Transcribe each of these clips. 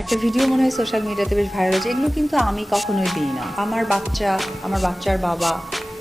একটা ভিডিও মনে হয় সোশ্যাল মিডিয়াতে বেশ ভাইরাল হয়েছে। এগুলো কিন্তু আমি কখনোই দিই না। আমার বাচ্চা, আমার বাচ্চার বাবা,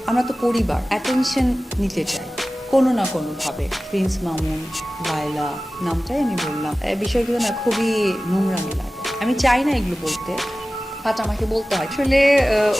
আমরা তো পরিবার। অ্যাটেনশন নিতে চাই। কোনো না কোনোভাবে। প্রিন্স মামুন, লায়লা, নামটাই আমি বললাম। বিষয়গুলো না খুবই নোংরামি লাগে। আমি চাই না এগুলো বলতে। বাট আমাকে বলতে হয়। আসলে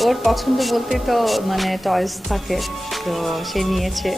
ওর পছন্দ বলতে তো মানে টয়েস থাকে। তো সে নিয়েছে।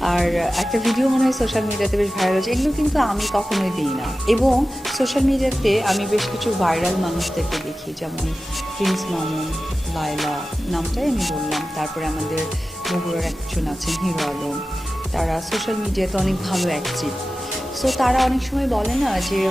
আর একটা ভিডিও মনে হয় সোশ্যাল মিডিয়াতে বেশ ভাইরাল হয়েছে। এগুলো কিন্তু আমি কখনোই দিই না। এবং সোশ্যাল মিডিয়াতে আমি বেশ কিছু ভাইরাল মানুষদেরকে দেখি, যেমন প্রিন্স মামুন লায়লা নামটাই আমি বললাম। তারপরে আমাদের বগুড়ার একজন আছেন, হিরো আলম। তারা সোশ্যাল মিডিয়াতে অনেক ভালো অ্যাক্টিভ সো তারা অনেক সময় বলে না যে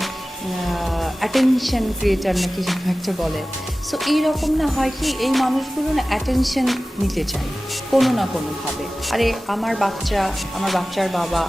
অ্যাটেনশন ক্রিয়েটার নাকি একটা বলে। সো এই রকম না হয় কি, এই মানুষগুলো না অ্যাটেনশন নিতে চাই কোনো না কোনোভাবে। আরে, আমার বাচ্চা, আমার বাচ্চার বাবা,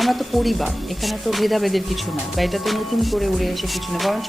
আমরা তো পরিবার, এখানে তো ভেদাভেদের কিছু না, বা এটা তো নতুন করে উড়ে এসে কিছু না। বরঞ্চ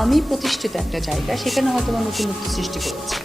আমি প্রতিষ্ঠিত একটা জায়গা, সেখানে হয়তো বা নতুনত্ব সৃষ্টি করেছে।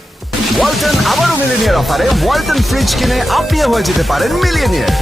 ওয়ালটন আবারও মিলিনিয়ার অফারে ওয়ালটন ফ্রিজ কিনে আপনিও হয়ে যেতে পারেন মিলিয়নিয়ার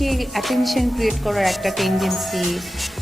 যে অ্যাটেনশন ক্রিয়েট করার একটা টেন্ডেন্সি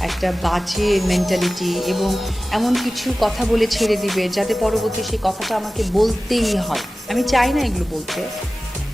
একটা বাজে মেন্টালিটি এবং এমন কিছু কথা বলে ছেড়ে দিবে যাতে পরবর্তী সেই কথাটা আমাকে বলতেই হয়। আমি চাই না এগুলো বলতে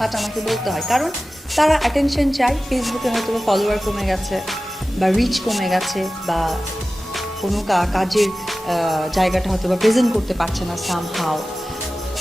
বাট আমাকে বলতে হয়। কারণ তারা অ্যাটেনশন চায় ফেসবুকে হয়তো বা ফলোয়ার কমে গেছে বা রিচ কমে গেছে বা কোনো কাজের জায়গাটা হয়তো বা প্রেজেন্ট করতে পারছে না সাম হাও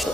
তো